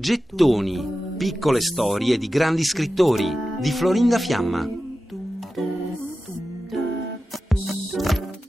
Gettoni, piccole storie di grandi scrittori di Florinda Fiamma.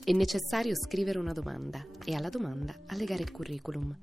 È necessario scrivere una domanda e alla domanda allegare il curriculum.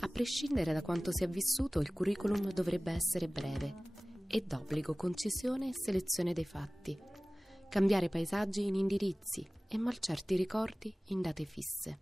A prescindere da quanto si è vissuto, il curriculum dovrebbe essere breve e d'obbligo concisione e selezione dei fatti. Cambiare paesaggi in indirizzi e malcerti ricordi in date fisse.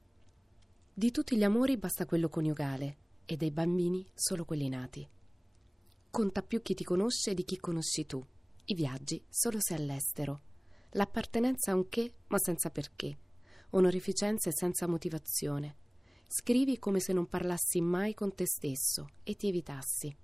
Di tutti gli amori basta quello coniugale e dei bambini solo quelli nati. Conta più chi ti conosce di chi conosci tu. I viaggi solo se all'estero. L'appartenenza a un che, ma senza perché. Onorificenze senza motivazione. Scrivi come se non parlassi mai con te stesso e ti evitassi.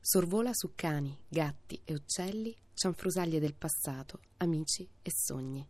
Sorvola su cani, gatti e uccelli, cianfrusaglie del passato, amici e sogni.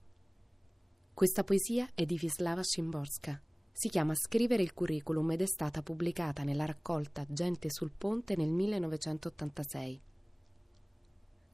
Questa poesia è di Vislava Szymborska si chiama Scrivere il curriculum ed è stata pubblicata nella raccolta Gente sul ponte nel 1986.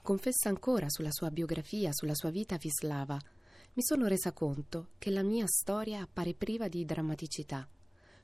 Confessa ancora sulla sua biografia, sulla sua vita vislava. Mi sono resa conto che la mia storia appare priva di drammaticità,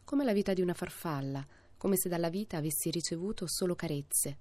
come la vita di una farfalla, come se dalla vita avessi ricevuto solo carezze.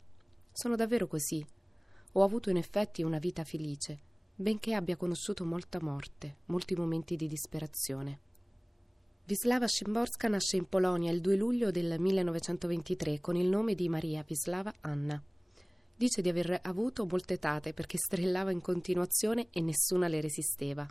Sono davvero così. Ho avuto in effetti una vita felice, benché abbia conosciuto molta morte, molti momenti di disperazione. Wisława Szymborska nasce in Polonia il 2 luglio del 1923 con il nome di Maria Wisława Anna. Dice di aver avuto molte tate perché strillava in continuazione e nessuna le resisteva.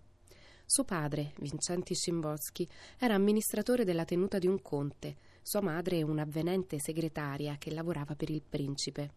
Suo padre, Vincenti Szymborski, era amministratore della tenuta di un conte, sua madre un'avvenente segretaria che lavorava per il principe.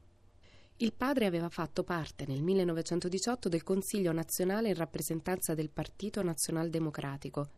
Il padre aveva fatto parte nel 1918 del Consiglio nazionale in rappresentanza del Partito Nazionaldemocratico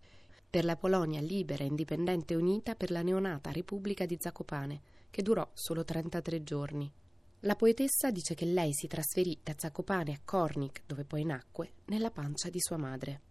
per la Polonia libera, indipendente e unita per la neonata Repubblica di Zakopane, che durò solo 33 giorni. La poetessa dice che lei si trasferì da Zakopane a Kornik, dove poi nacque, nella pancia di sua madre.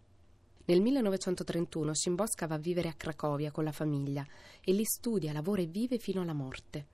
Nel 1931 Szymborska va a vivere a Cracovia con la famiglia e lì studia, lavora e vive fino alla morte.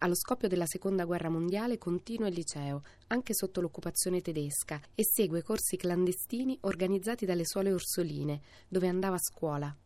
Allo scoppio della seconda guerra mondiale continua il liceo, anche sotto l'occupazione tedesca, e segue corsi clandestini organizzati dalle suole orsoline, dove andava a scuola.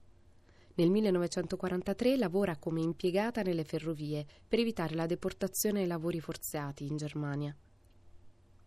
Nel 1943 lavora come impiegata nelle ferrovie per evitare la deportazione ai lavori forzati in Germania.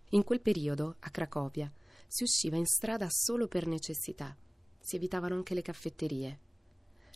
In quel periodo, a Cracovia, si usciva in strada solo per necessità. Si evitavano anche le caffetterie.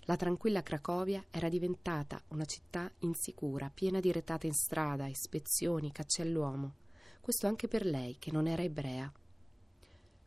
La tranquilla Cracovia era diventata una città insicura, piena di retate in strada, ispezioni, cacce all'uomo. Questo anche per lei, che non era ebrea.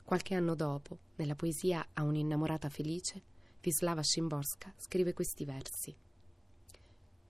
Qualche anno dopo, nella poesia A un'innamorata felice, Vislava Szymborska scrive questi versi.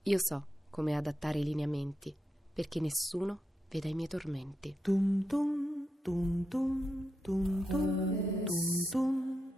Io so come adattare i lineamenti, perché nessuno veda i miei tormenti. Tum tum, tum tum, tum tum, tum tum.